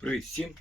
Привіт всім!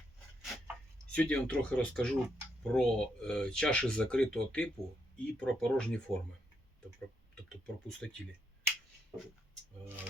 Сьогодні я вам трохи розкажу про е, чаші закритого типу і про порожні форми, тобто, про пустотілі. Е,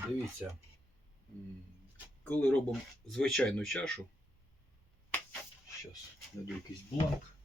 дивіться, коли робимо звичайну чашу, зараз знайду якийсь бланк.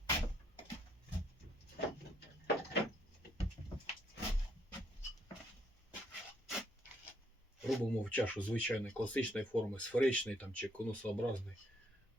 Робимо в чашу звичайної класичної форми, сферичної там, чи конусообразної.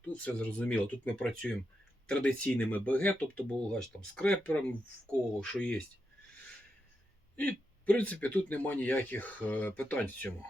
Тут все зрозуміло. Тут ми працюємо традиційними БГ, тобто булгач там скрепером, в кого що є. І, в принципі, тут нема ніяких е, питань в цьому.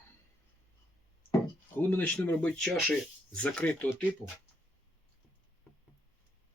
Коли ми почнемо робити чаші закритого типу,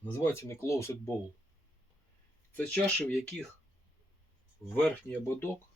називаються вони closed bowl. Це чаші, в яких верхній ободок,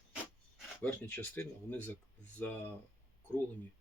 верхня частина, вони закруглені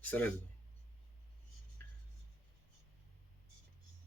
всередину.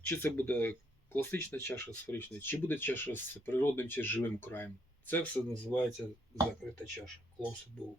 Чи це буде класична чаша сферична, чи буде чаша з природним чи з живим краєм. Це все називається закрита чаша. Closed bowl.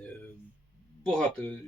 Е, Багато,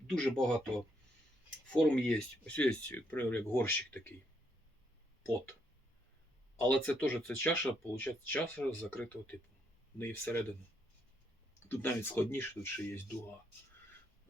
дуже багато форм є. Ось є, наприклад, горщик такий. Пот. Але це теж це чаша, виходить, чаша закритого типу. В неї всередину. Тут навіть складніше, тут ще є дуга,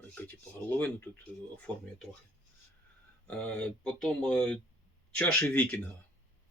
яка типу горловину тут е, оформлює трохи. Е, Потім е, чаші вікінга.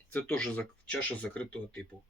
Це теж чаша закритого типу.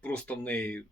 Просто в неї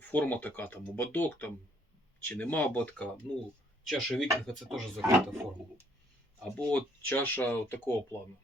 форма така, там ободок, там, чи нема ободка. Ну, чаша вікінга це теж закрита форма. Або чаша такого плану.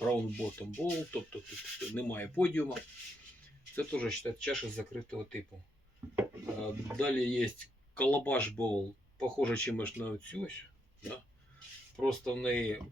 Round bottom bowl, тобто тут немає подіума. Це теж чаша закритого типу. Далі є колобаш боул, похоже чимось на цю. Да? Просто в неї е,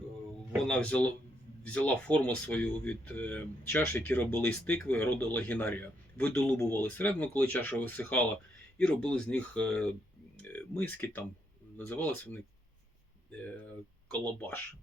вона взяла, взяла форму свою від е, чаш, які робили з тикви роду лагінарія. Видолубували середину, коли чаша висихала, і робили з них е, миски, там називалися вони колобаш.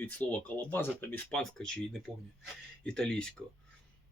Від слова колобаза, там іспанська чи не пам'ятаю, італійського.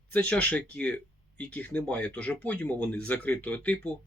Це чаші, які, яких немає теж подіуму, вони закритого типу.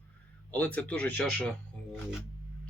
Але це теж чаша, е,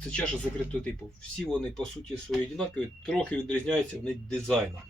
це чаша закритого типу. Всі вони по суті свої однакові, трохи відрізняються вони дизайном.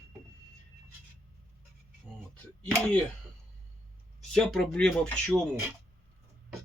От. І вся проблема в чому?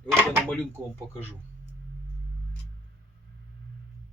От я на малюнку вам покажу.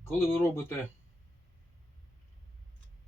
Коли ви робите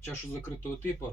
чашу закритого типу,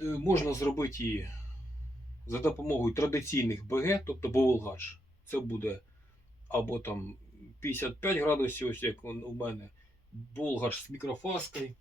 е, можна зробити її за допомогою традиційних БГ, тобто Bowel Це буде або там 55 градусів, ось як у мене, болгаш з мікрофаскою.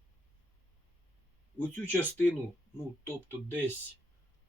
У цю частину, ну, тобто десь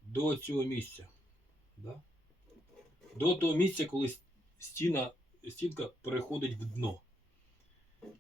до цього місця. Да? До того місця, коли стіна, стінка переходить в дно.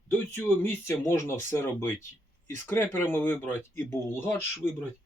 До цього місця можна все робити. І скреперами вибрати, і булгадж вибрати.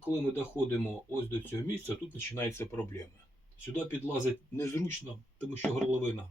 Коли ми доходимо ось до цього місця, тут починається проблема. Сюди підлазить незручно, тому що горловина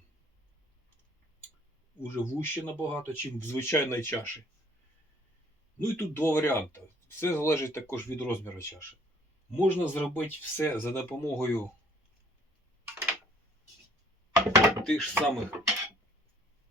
уже вужче набагато, чим в звичайній чаші. Ну і тут два варіанти. Все залежить також від розміру чаші. Можна зробити все за допомогою тих ж самих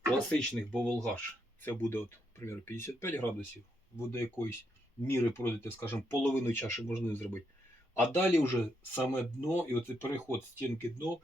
класичних боволгаш. Це буде, от, наприклад, 55 градусів, буде якоїсь міри пройдете, скажімо, половину чаші можна зробити. А далі вже саме дно і оцей переход стінки дно.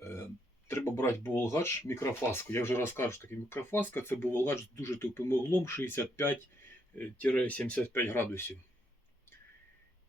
Е, треба брати боволгач мікрофаску. Я вже розкажу, що таке мікрофаска це боволгач з дуже тупим углом 65-75 градусів.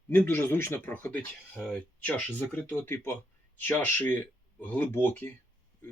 Ним дуже зручно проходити е, чаші закритого типу, чаші глибокі,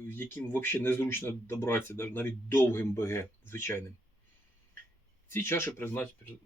яким взагалі незручно добратися, навіть- довгим БГ звичайним. Ці чаші призначені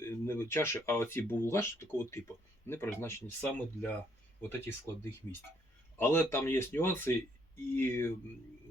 не, чаші, а оці булгаш такого типу, вони призначені саме для от складних місць. Але там є нюанси і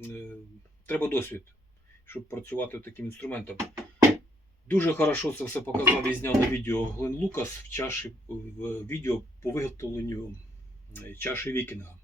е, треба досвід, щоб працювати таким інструментом. Дуже хорошо це все показав і зняв на відео Глен Лукас в чаші в відео по виготовленню е, чаші Вікінга.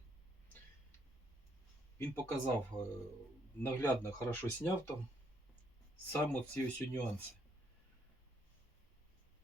Він показав е, наглядно, хорошо зняв там саме ці ось нюанси.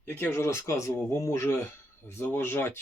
Як я вже розказував, вам може заважати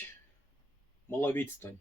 мала відстань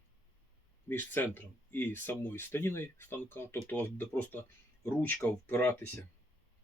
між центром і самою станіною станка, тобто у вас буде просто ручка впиратися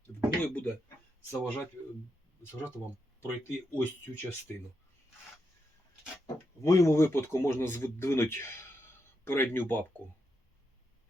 в дно і буде заважати, заважати вам пройти ось цю частину. В моєму випадку можна здвинути передню бабку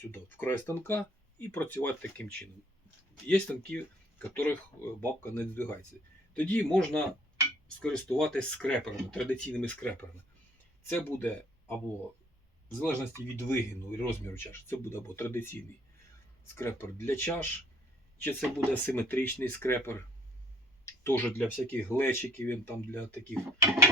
сюди, в край станка, і працювати таким чином. Є станки, в яких е, бабка не здвигається. Тоді можна скористуватись скреперами, традиційними скреперами. Це буде або в залежності від вигину і розміру чаш, це буде або традиційний скрепер для чаш, чи це буде симетричний скрепер, теж для всяких глечиків, він там для таких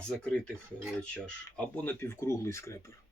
закритих е, чаш, або напівкруглий скрепер.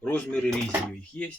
Розміри різні їх є.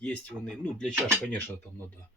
Є вони, ну для чаш, звісно, там треба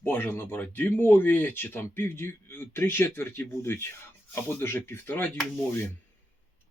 бажано брати дюймові, чи там пів три четверті будуть, або навіть півтора дюймові.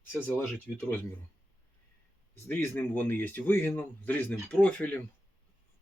Все залежить від розміру. З різним вони є вигином, з різним профілем.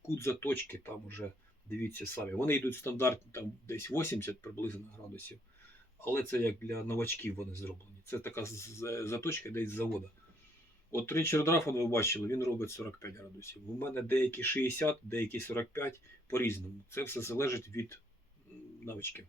Кут заточки там уже дивіться самі. Вони йдуть стандартні там десь 80 приблизно градусів. Але це як для новачків вони зроблені. Це така заточка десь з завода. От Річард Рафан, ви бачили, він робить 45 градусів. У мене деякі 60, деякі 45 по-різному. Це все залежить від навички.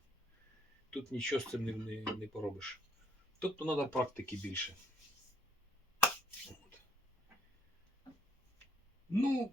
Тут нічого з цим не, не, не поробиш. Тобто треба практики більше. От. Ну,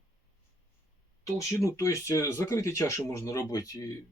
толщину, то есть е, закриті чаші можна робити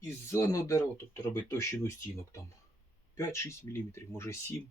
із зеленого дерева, тобто робити товщину стінок там 5-6 мм, може 7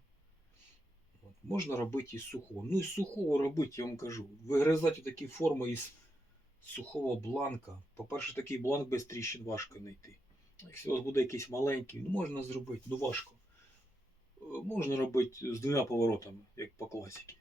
От. Можна робити із сухого. Ну, із сухого робити, я вам кажу. Вигризати такі форми із сухого бланка. По-перше, такий бланк без тріщин важко знайти. Якщо у вас буде якийсь маленький, ну можна зробити, ну важко. Е, Можна робити з двома поворотами, як по класіки.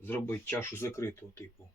Зробити чашу закритого типу.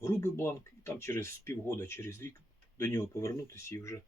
Грубий бланк, і там через півгода, через рік до нього повернутися і вже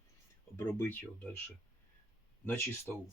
обробити його далі на чистову.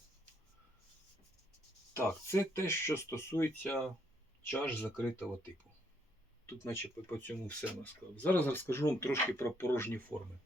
Так, це те, що стосується чаш закритого типу. Тут, наче по, цьому все розказав. Зараз розкажу вам трошки про порожні форми.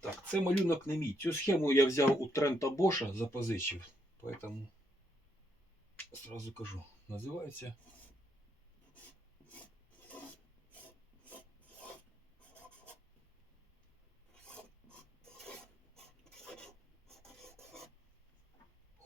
Так, це малюнок не мій. Цю схему я взяв у Трента Боша, запозичив. Поэтому сразу кажу. Називається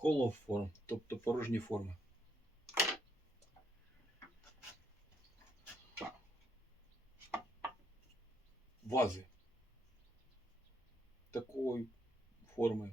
Hollow form, тобто порожні форми. Вази такої форми,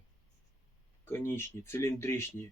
конічні, циліндричні,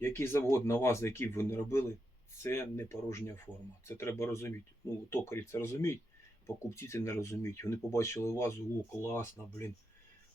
які завгодно вази, які б ви не робили, це не порожня форма. Це треба розуміти. Ну, токарі це розуміють, покупці це не розуміють. Вони побачили вазу, о, класно, блін.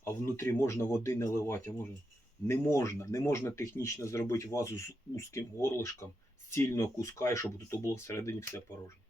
А внутрі можна води наливати, а можна. Не можна, не можна технічно зробити вазу з узким горлишком, з цільного куска, і щоб тут було всередині все порожнє.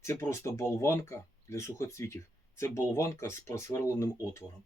Це просто болванка для сухоцвітів. Це болванка з просверленим отвором.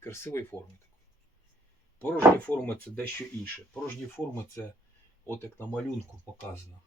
Красивої форми такої. Порожні форми це дещо інше. Порожні форми це, от як на малюнку показано.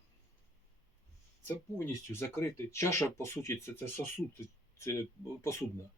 Це повністю закритий. Чаша, по суті, це, це сосуд, це, посудна.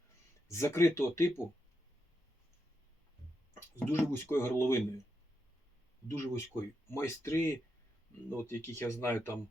Закритого типу з дуже вузькою горловиною. Дуже вузькою. Майстри, ну, от яких я знаю, там, е,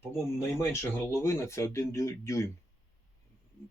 по-моєму, найменша горловина це 1 дюйм,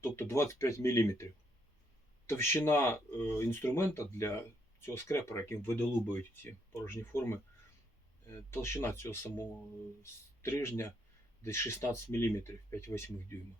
тобто 25 мм. Товщина е, інструмента для цього скрепера, яким видолубують ці порожні форми, е, толщина цього самого е, стрижня десь 16 мм, 5-8 дюйма.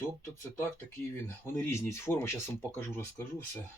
Тобто це так, такий він. Вони різні форми, зараз вам покажу, розкажу все.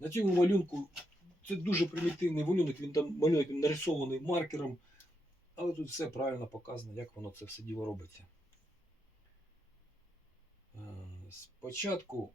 На цьому малюнку це дуже примітивний малюнок, він там малюнок він нарисований маркером, але тут все правильно показано, як воно це все діло робиться. Е, Спочатку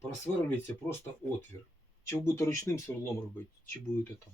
просверлюється просто отвір. Чи ви будете ручним сверлом робити, чи будете там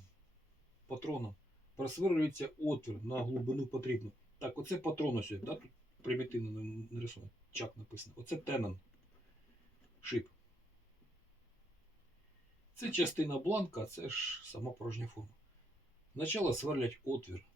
патроном. Просверлюється отвір на глибину потрібну. Так, оце патрон ось, да? тут примітивно нарисовано. Чак написано. Оце тенан. Шип. Це частина бланка, це ж сама порожня форма. Спочатку сверлять отвір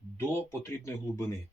до потрібної глибини.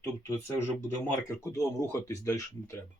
Тобто це вже буде маркер, куди вам рухатись далі не треба.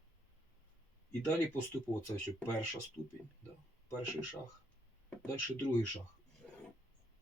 І далі поступово це ще перша ступінь, да, перший шаг. Далі другий шаг.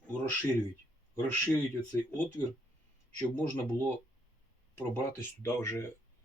Розширюють. Розширюють оцей отвір, щоб можна було пробратись туди вже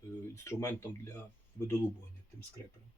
е, інструментом для видолубування тим скрепером.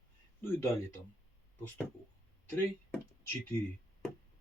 Ну і далі там поступово. 3, 4,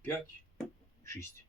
5, 6.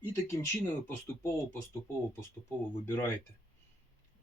І таким чином ви поступово, поступово, поступово вибираєте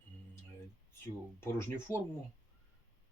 е, цю порожню форму,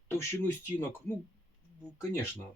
товщину стінок. Ну, звісно,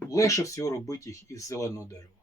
легше всього робити їх із зеленого дерева.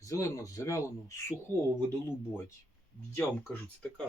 Зелено, завяленого, сухого видолубувати. Я вам кажу, це така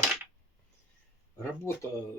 робота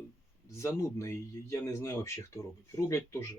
занудна, і я не знаю взагалі, хто робить. Роблять теж.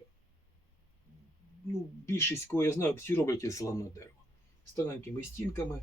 Ну, більшість, кого я знаю, всі роблять із зеленого дерева. З тоненькими стінками.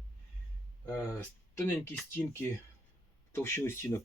Е, тоненькі стінки, толщину стінок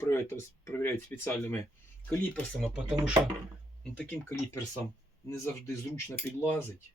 проверяють, спеціальними каліперсами, тому що ну, таким каліперсом не завжди зручно підлазить.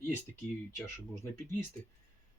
Є такі чаші, можна підлізти.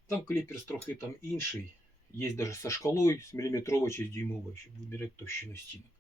Там каліперс трохи там інший. Є навіть со шкалою з міліметровою чи з дюймовою, щоб виміряти товщину стінок.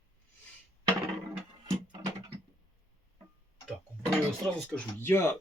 Так, е, сразу скажу, я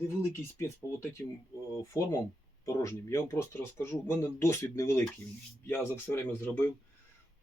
невеликий спец по вот этим е, формам порожнім. Я вам просто розкажу. У мене досвід невеликий. Я за все время зробив,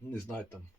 ну, не знаю, там,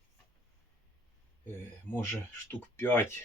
е, може, штук 5,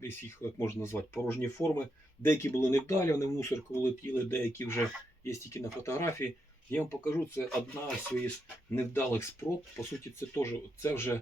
десь їх як можна назвати, порожні форми. Деякі були невдалі, вони в мусорку летіли, деякі вже є тільки на фотографії. Я вам покажу, це одна з із невдалих спроб. По суті, це теж це вже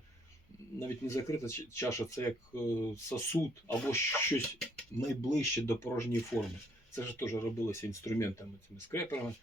навіть не закрита чаша, це як е, сосуд або щось найближче до порожньої форми. Це ж теж робилося інструментами цими скреперами.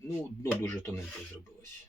Ну, дно дуже тоненьке зробилось.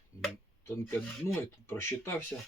Тонке дно, я тут просчитався.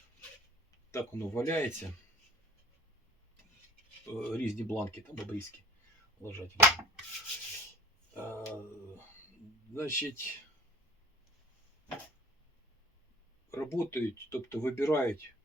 Так воно валяється. Е, Різні бланки там обрізки лежать. Е, Значить, работають, тобто вибирають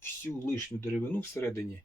всю лишню деревину всередині.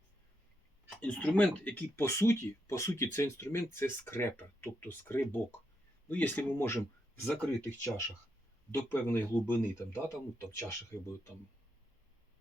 Інструмент, який по суті, по суті, цей інструмент це скрепер, тобто скребок. Ну, якщо ми можемо в закритих чашах до певної глибини, там, да, там, ну, там чашах я буду, там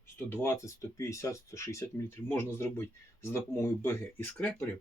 120, 150, 160 мл можна зробити за допомогою БГ і скреперів,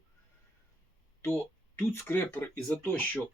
то тут скрепер із-за того, що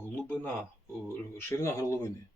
глибина, ширина горловини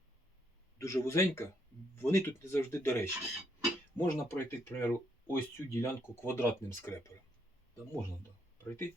дуже вузенька, вони тут не завжди доречні. Можна пройти, примеру, ось цю ділянку квадратним скрепером. Да, можна да, пройти.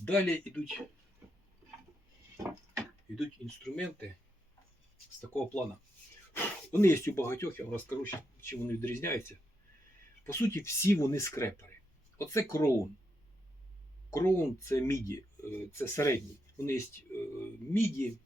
Далі йдуть, йдуть інструменти з такого плана. Вони є у багатьох, я вам розкажу, чим вони відрізняються. По суті, всі вони скрепери. Оце кроун. Кроун це міді, е, це середній. Вони є міді,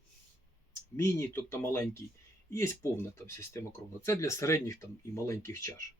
міні, тобто маленький. І є повна там система кроуна. Це для середніх там, і маленьких чаш.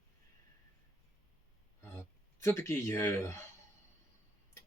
Е, Це такий е,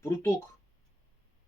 пруток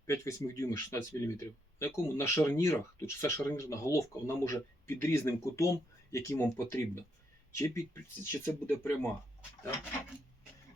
5-8 дюйма 16 мм, на якому на шарнірах, тут вся шарнірна головка, вона може під різним кутом, яким вам потрібно. Чи, під, чи це буде пряма, так?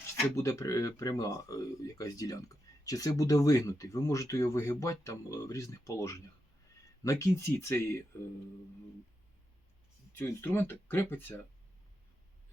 чи це буде пряма е, якась ділянка, чи це буде вигнутий. Ви можете його вигибати там е, в різних положеннях. На кінці цієї, е, цього інструмента крепиться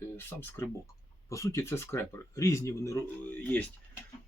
е, сам скребок. По суті, це скрепер. Різні вони є.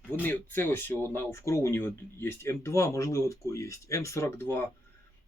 Вони, це ось на, в кроуні є М2, можливо, тако є М42.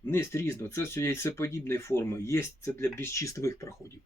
Вони різно. Це все яйцеподібної форми. Є це для безчистових проходів.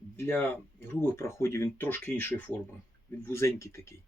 Для грубих проходів він трошки іншої форми. Він вузенький такий.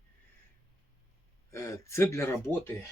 Е, Це для роботи.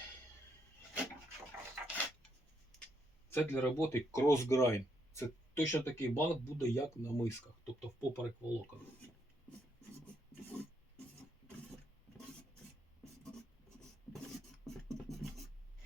Це для роботи кросграйн. Це точно такий банк буде, як на мисках, тобто в поперек волокон.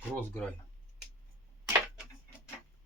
Кросграйн.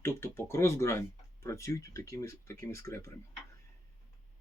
Тобто по кросграйн працюють такими, такими скреперами.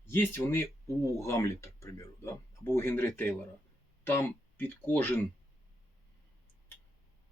Є вони у Гамліта, к примеру, да? або у Генрі Тейлора. Там під кожен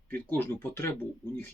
під кожну потребу у них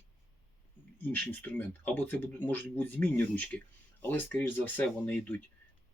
інший інструмент. Або це можуть бути змінні ручки, але, скоріш за все, вони йдуть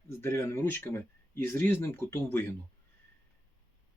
з дерев'яними ручками і з різним кутом вигину.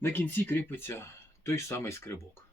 На кінці кріпиться той самий скребок,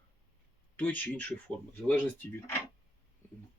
той чи іншої форми, в залежності від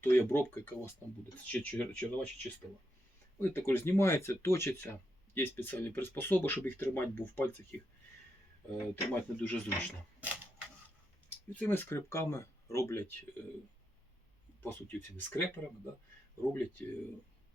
тої обробки, яка у вас там буде, чи чер- чи чистова. Вони також знімаються, точаться. Є спеціальні приспособи, щоб їх тримати, бо в пальцях їх е, тримати не дуже зручно. І цими скрипками роблять, е, по суті, цими скреперами, да, роблять е,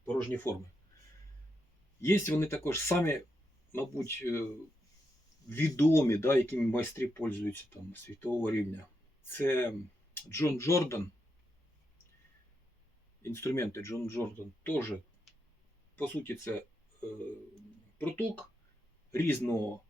порожні форми. Є вони також самі, мабуть, е, відомі, да, якими майстри пользуються там світового рівня. Це Джон Джордан. Інструменти Джон Джордан теж, по суті, це проток різного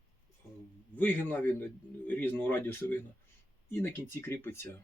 вигина, він, різного радіусу вигина, і на кінці кріпиться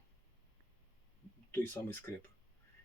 той самий скрепер,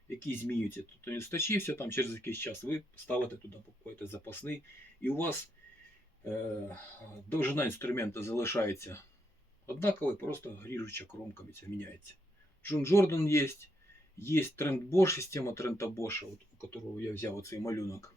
який зміюється. Тобто він сточився, там через якийсь час ви ставите туди покоїте запасний, і у вас е, довжина інструмента залишається однаковою, просто ріжуча кромка міняється. Джон Джордан є, є тренд Bosch, система тренда Боша, у которого я взяв оцей малюнок.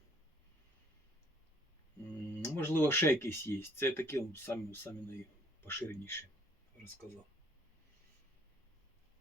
Можливо, ще якийсь є. Це такі самі, самі найпоширеніші розказав.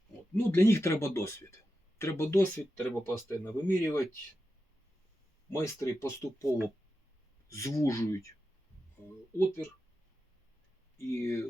От. Ну, для них треба досвід. Треба досвід, треба постійно вимірювати. Майстри поступово звужують е, отвір. І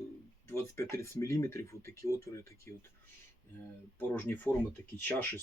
25-30 мм от такі отвори, такі от е, порожні форми, такі чаші,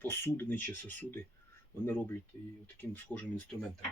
посудини чи сосуди. Вони роблять таким схожим інструментом.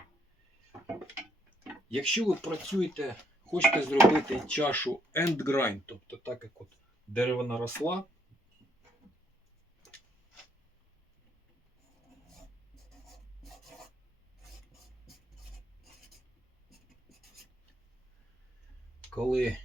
Якщо ви працюєте, хочете зробити чашу end grind, тобто так як от деревина росла, коли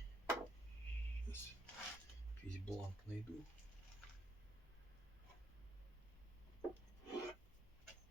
якийсь бланк знайду.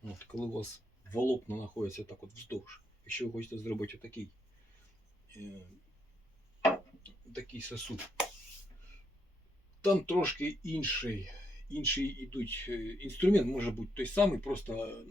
От, коли у вас волокна знаходяться так от вздовж, якщо ви хочете зробити отакий, е, такий сосуд, там трошки інший, інший ідуть е, інструмент, може бути той самий, просто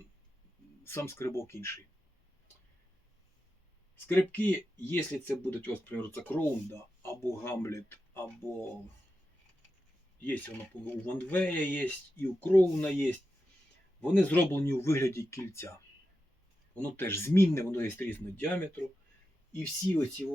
сам скрибок інший. Скрипки, якщо це будуть, ось, наприклад, це Кроун, да, або Гамлет, або є воно у Ванвея є, і у Кроуна є. Вони зроблені у вигляді кільця. Воно теж змінне, воно є різного діаметру. І всі оці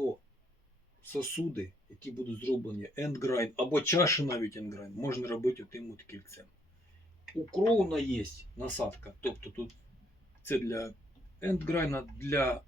сосуди, які будуть зроблені ендграйн, або чаші навіть ендграйн, можна робити отим от кільцем. У Кроуна є насадка, тобто тут це для ендграйна, для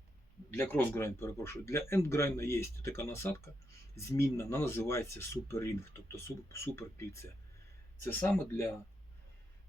для кросграйн, перепрошую, для ендграйна є така насадка змінна, вона називається суперрінг, тобто суп- суперкільце. Це саме для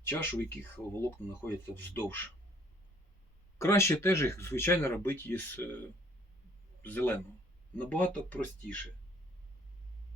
чаш, у яких волокна знаходяться вздовж. Краще теж їх, звичайно, робити із е, зеленого. Набагато простіше,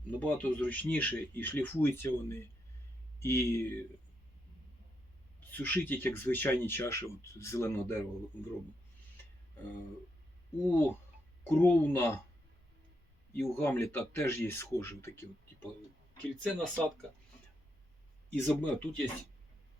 набагато зручніше, і шліфуються вони, і сушить їх як звичайні чаші от, з зеленого дерева гробу. У Кроуна і у Гамлета теж є схожі такі, типу, кільце насадка. І з тут є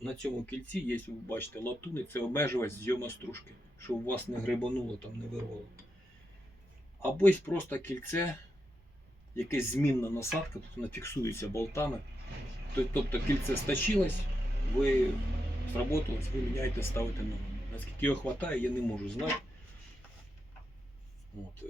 на цьому кільці є, ви бачите, латуни, це обмежувач зйому стружки, щоб у вас не грибануло, там не вирвало. Або є просто кільце, якесь змінна насадка, тут вона фіксується болтами. Тобто- Тобто кільце стачилось, ви сработалось, ви міняєте, ставите нове. Наскільки його вистачає, я не можу знати. От.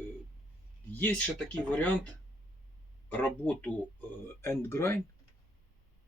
Є ще такий варіант роботу е, end grind,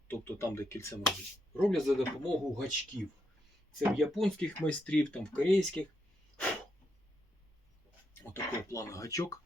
тобто там, де кільцем роблять, роблять за допомогою гачків. Це в японських майстрів, там в корейських. Отакого плану гачок.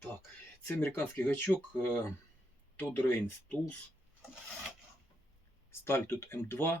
Так, це американський гачок е, Todd Rains Tools. Сталь тут М2.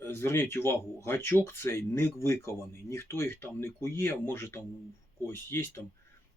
Е, Зверніть увагу, гачок цей не викований. Ніхто їх там не кує, може там у когось є там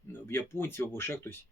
в японців або ще хтось.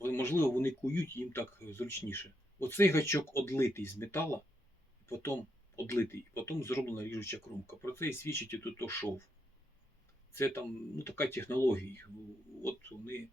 Можливо, вони кують їм так зручніше. Оцей гачок одлитий з метала, потім одлитий, потім зроблена ріжуча кромка. Про це і свідчить і тут шов. Це там ну, така технологія. От вони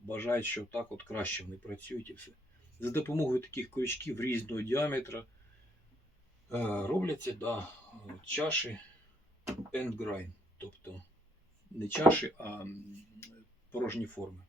бажають, що так от краще вони працюють і все. За допомогою таких крючків різного діаметра робляться да, е, чаші end grind, тобто не чаші, а порожні форми.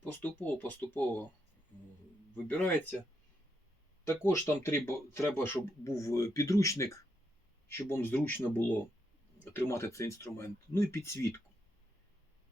Поступово, поступово вибирається. Також там треба, щоб був е, підручник, щоб вам зручно було тримати цей інструмент. Ну і підсвітку.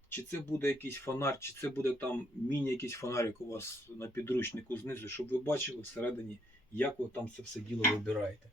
Чи це буде якийсь фонар, чи це буде там міні якийсь фонарик у вас на підручнику знизу, щоб ви бачили всередині, як ви там це все діло вибираєте.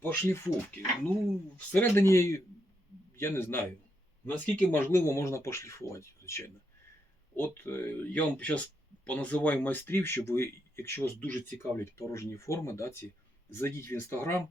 По шліфовці. Ну, всередині, я не знаю. Наскільки можливо можна пошліфувати, звичайно. От е, я вам зараз поназиваю майстрів, щоб ви, якщо вас дуже цікавлять порожні форми, да, ці, зайдіть в інстаграм,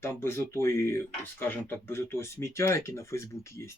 там без отої, скажімо так, без отого сміття, яке на Фейсбуці є.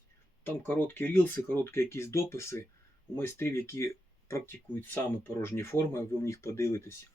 Там короткі рілси, короткі якісь дописи у майстрів, які практикують саме порожні форми, ви в них подивитесь.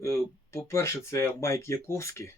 Е, По-перше, це Майк Яковський.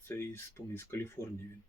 Це із, з Каліфорнії він.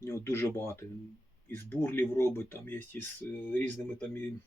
У нього дуже багато. Він із бурлів робить, там є із е, різними там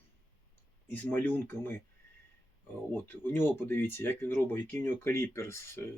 із малюнками. Е, От, у нього подивіться, як він робить, який у нього каліпер, е,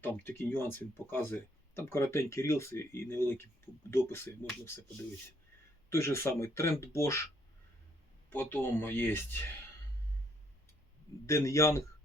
там такий нюанс він показує. Там коротенькі рілси і невеликі дописи, можна все подивитися. Той же самий Тренд Bosch, потім є Ден Янг.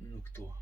Ну хто?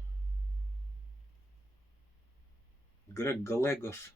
Грег Галегос.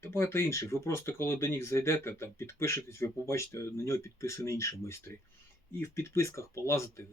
Та багато інших. Ви просто коли до них зайдете, там підпишетесь, ви побачите, на нього підписані інші майстри. І в підписках полазите,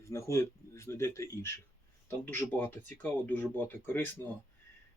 знайдете інших. Там дуже багато цікавого, дуже багато корисного.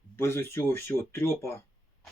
Без оцього всього трьопа,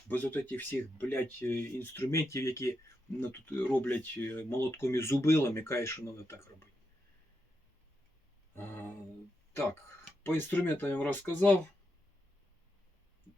без от всіх, блядь, е, інструментів, які тут роблять е, молотком і зубилами, каже, що треба так робити. Так, по інструментам я вам розказав.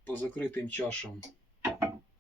По закритим чашам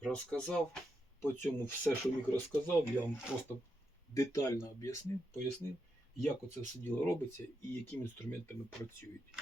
розказав. По цьому все, що міг розказав, я вам просто детально об'яснив, пояснив, як оце все діло робиться і якими інструментами працюють.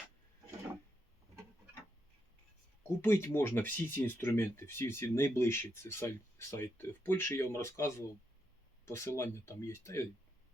Купити можна всі ці інструменти, всі ці найближчі. Це сайт, сайт в Польщі, я вам розказував. Посилання там є. Та я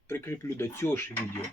прикріплю до цього ж відео.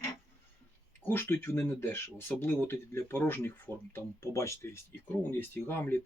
Коштують вони не дешево, особливо для порожніх форм. Там побачите, є і Кроун, є і Гамлет.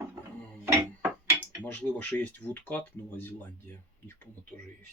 М, Можливо, ще є Вудкат, Нова Зеландія. Їх, по-моєму, теж є.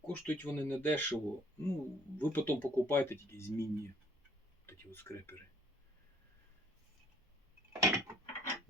Коштують вони не дешево. Ну, ви потім покупаєте тільки змінні такі от скрепери.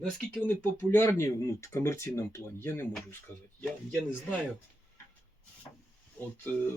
Наскільки вони популярні ну, в комерційному плані, я не можу сказати. Я, я не знаю. От е,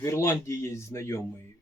в Ірландії є знайомий.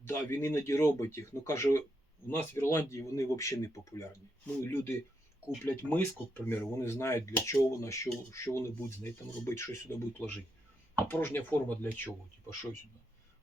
Да, він іноді робить їх. Ну каже, у нас в Ірландії вони взагалі не популярні. Ну, люди куплять миску, к примеру, вони знають для чого вона, що, що вони будуть з нею там робити, що сюди будуть ложити. А порожня форма для чого? Типа, що сюди?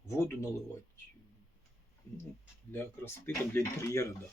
Воду наливати. Ну, для красоти, там, для інтер'єру, да.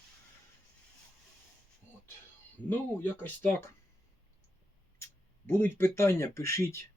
Ну, якось так. Будуть питання, пишіть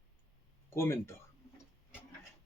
в коментах.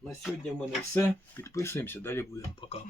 На сьогодні в мене все. Підписуємося, далі будемо. Пока.